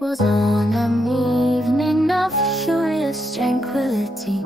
was on an evening of curious tranquility.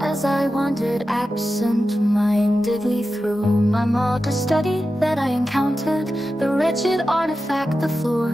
As I wandered absent-mindedly through my modest study That I encountered the wretched artifact, the floor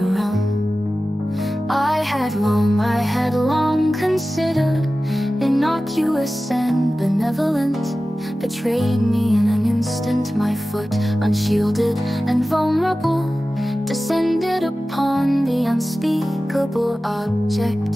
around I had long, I had long considered Innocuous and benevolent Betrayed me in an instant My foot, unshielded and vulnerable Descended upon the unspeakable object.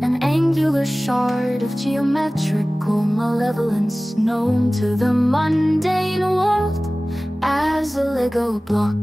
An angular shard of geometrical malevolence Known to the mundane world as a Lego block.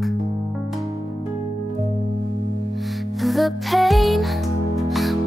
The pain,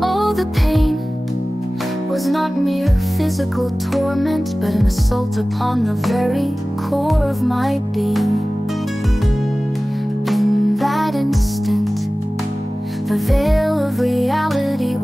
oh the pain Was not mere physical torment But an assault upon the very core of my being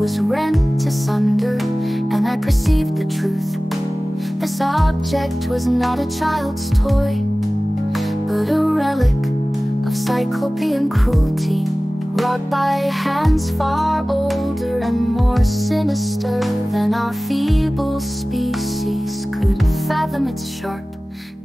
was rent asunder And I perceived the truth. This object was not a child's toy But a relic of cyclopean cruelty Wrought by hands far older and more sinister Than our feeble species could fathom its sharp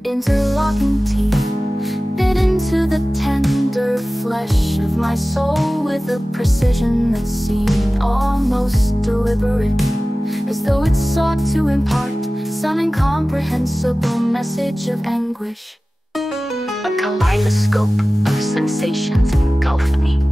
interlocking teeth. Bit into the tender flesh of my soul with a precision that seemed almost deliberate As though it sought to impart some incomprehensible message of anguish. A kaleidoscope of sensations engulfed me.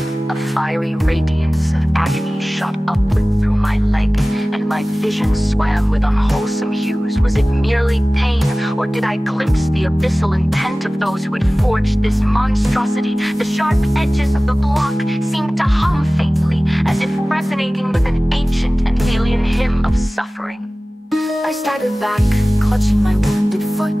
A fiery radiance of agony shot upward through my leg And my vision swam with unwholesome Was it merely pain, or did I glimpse the abyssal intent of those who had forged this monstrosity? The sharp edges of the block seemed to hum faintly As if resonating with an ancient and alien hymn of suffering. I staggered back, clutching my wounded foot.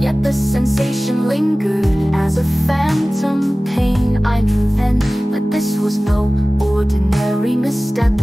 Yet the sensation lingered as a phantom pain I knew then that this was no ordinary misstep.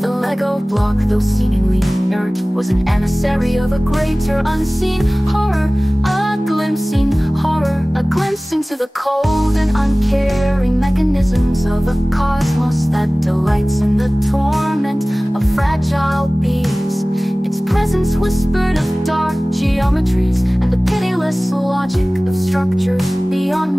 The Lego block, though seemingly inert Was an emissary of a greater unseen horror A glimpsing horror, a glimpse into the cold and uncaring mechanisms of a cosmos That delights in the torment of fragile beings. Its presence whispered of dark geometries And the pitiless logic of structures beyond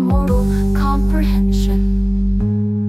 mortal comprehension.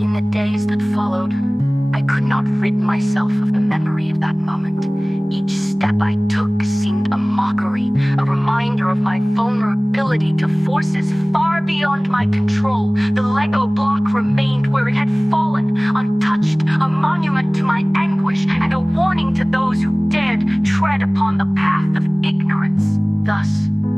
In the days that followed, I could not rid myself of the memory of that moment. Each step I took seemed a mockery, a reminder of my vulnerability to forces far beyond my control. The Lego block remained where it had fallen, untouched, a monument to my anguish, and a warning to those who dared tread upon the path of ignorance. Thus,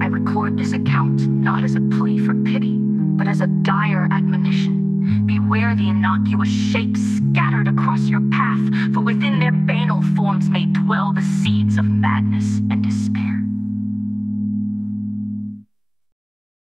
I record this account not as a plea for pity, but as a dire admonition. Beware the innocuous shapes scattered across your path, for within their banal forms may dwell the seeds of madness.